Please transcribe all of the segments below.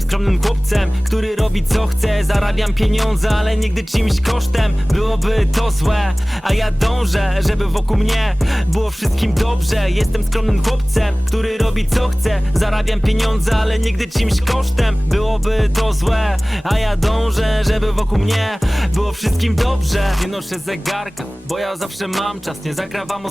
skromnym chłopcem, który robi co chce. Zarabiam pieniądze, ale nigdy czymś kosztem. Byłoby to złe, a ja dążę, żeby wokół mnie było wszystkim dobrze. Jestem skromnym chłopcem, który robi co chce. Zarabiam pieniądze, ale nigdy czymś kosztem. Byłoby to złe, a ja dążę, żeby wokół mnie było wszystkim dobrze. Nie noszę zegarka, bo ja zawsze mam czas. Nie zakrawam o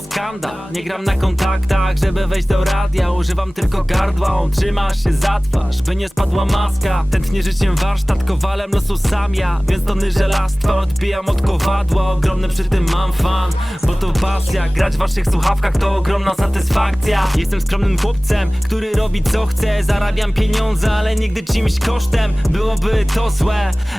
skandal, nie gram na kontaktach. Żeby wejść do radia, używam tylko gardła. On trzyma się za twarz, by nie spadła maska. Tętnie życiem warsztat, kowalem losu sam ja Więc tony żelastwa odbijam od kowadła. Ogromny przy tym mam fan, bo to pasja. Grać w waszych słuchawkach to ogromna satysfakcja. Jestem skromnym chłopcem, który robi co chce. Zarabiam pieniądze, ale nigdy czymś kosztem. Byłoby to złe,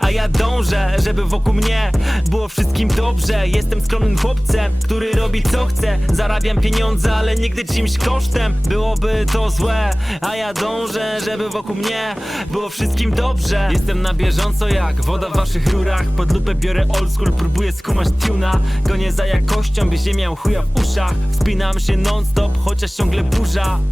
a ja dążę, żeby wokół mnie było wszystkim dobrze. Jestem skromnym chłopcem, który robi co chce. Zarabiam pieniądze, ale nigdy czymś kosztem. Byłoby to złe, a ja dążę, żeby wokół mnie było wszystkim dobrze. Jestem na bieżąco jak woda w waszych rurach. Pod lupę biorę old school, próbuję skumać tuna. Gonię za jakością, by ziemia chuja w uszach. Wspinam się non stop, chociaż ciągle burza.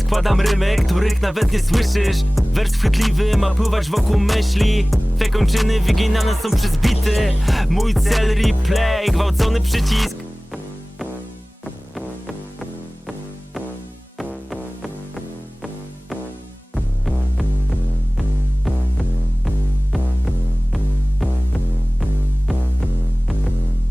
Składam rymy, których nawet nie słyszysz. Wers chwytliwy ma pływać wokół myśli. Twe kończyny wyginane są przez bity. Mój cel replay, gwałcony przycisk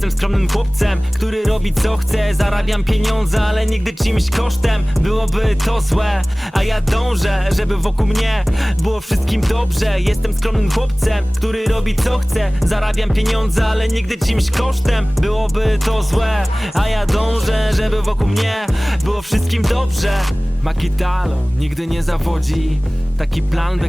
Jestem skromnym chłopcem, który robi co chce. Zarabiam pieniądze, ale nigdy czymś kosztem. Byłoby to złe, a ja dążę Żeby wokół mnie było wszystkim dobrze. Jestem skromnym chłopcem, który robi co chce. Zarabiam pieniądze, ale nigdy czymś kosztem. Byłoby to złe, a ja dążę Żeby wokół mnie było wszystkim dobrze. Makitalo nigdy nie zawodzi. Taki plan, by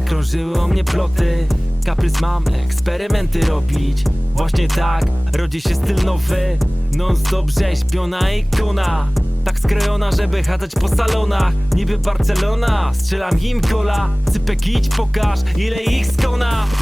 krążyły o mnie ploty. Kaprys mam eksperymenty robić Właśnie tak rodzi się styl nowy. Non stop rzeźbiona ikona Tak skrojona, żeby chatać po salonach. Niby Barcelona, strzelam im gola Cypek idź pokaż, ile ich skona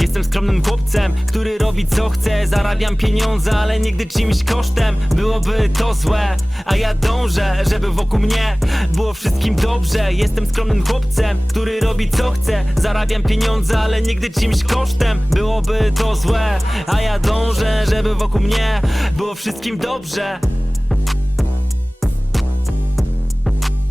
Jestem skromnym chłopcem, który robi co chce. Zarabiam pieniądze, ale nigdy czymś kosztem. Byłoby to złe, a ja dążę Żeby wokół mnie było wszystkim dobrze. Jestem skromnym chłopcem, który robi co chce. Zarabiam pieniądze, ale nigdy czymś kosztem. Byłoby to złe, a ja dążę Żeby wokół mnie było wszystkim dobrze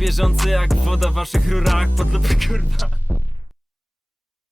bieżący jak woda w waszych rurach pod lupy kurwa